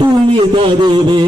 তুমি দেবে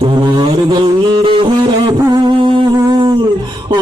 তোমার গন্ধ ভরা ফুল,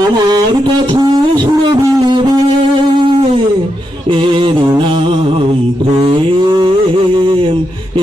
আমার কাছে সুরভি নেবে এর নাম প্রেম,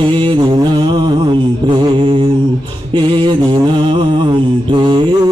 এর নাম প্রেম, এর নাম প্রেম,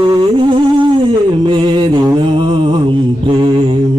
এর নাম প্রেম।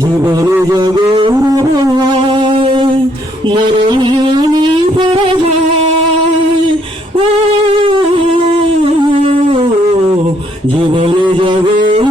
জীবন জগর মরণী পরাজয় ও জীবন জগর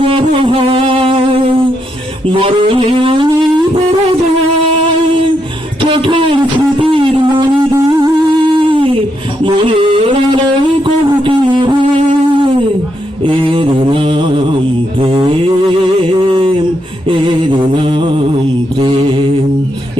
মরণী পরাজয় চোখের স্মৃতির মনিদীপ মনের আলোয় কবুটি এর নাম প্রেম এর নাম প্রেম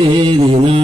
এর নাম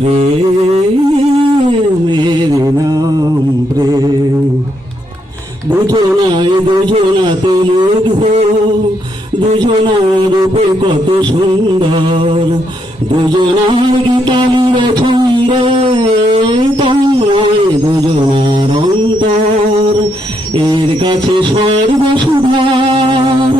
প্রেম নাম প্রেম মুগ্ধ রূপে কত সুন্দর। দুজনার গীতালির ছন্দ তন্ময় দুজনার অন্তর এর কাছে সর্বসুধার।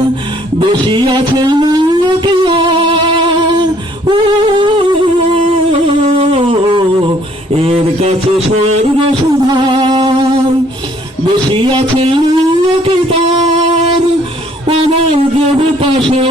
বেশি আছে এর কাছে স্বর্গ সুধার। বেশি আছে তার আমার দেব পাশে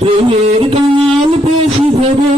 প্রেমের কাল পেশি ভেবে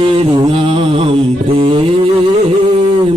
এর নাম প্রেম,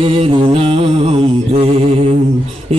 এর নাম প্রেম,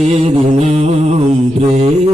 এর নাম প্রেম,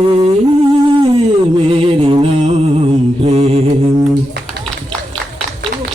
এর নাম প্রেম।